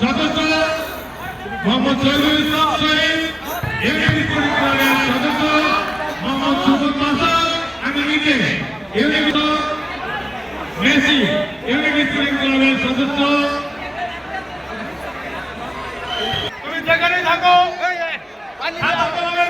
সদস্য মোহাম্মদ শহীদুল ইসলাম শহীদ ইউনিটি পরিক্রমের সদস্য মোহাম্মদ সুবুল মাসাদ আমি নিজে ইউনিটি মেসি ইউনিটি পরিক্রমের সদস্য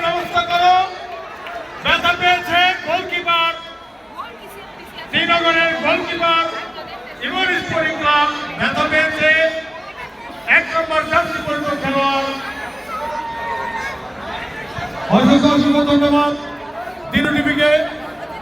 ব্যবস্থা করো। ব্যথা পেয়েছে গোলকিপার। শ্রীনগরের গোলকিপার ইমন ক্লাব ব্যথা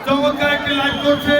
চমৎকার একটি লাইভ করছে।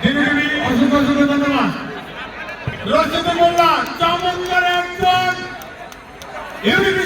দিনু টিভি, অসংখ্য অসংখ্য ধন্যবাদ। রচিত মোল্লা চমৎকার একজন। ইউনিট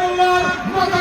মোল্লার মাথা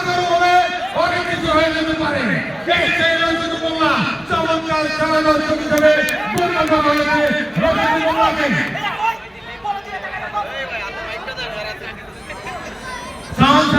অনেক কিছু হয়ে যেতে পারে। সেই মোল্লা চমৎকার খেলা দর্শক হিসেবে পরিণত হয়েছে। রচিত সাউন্ড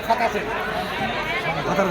খাতা আছে খাতার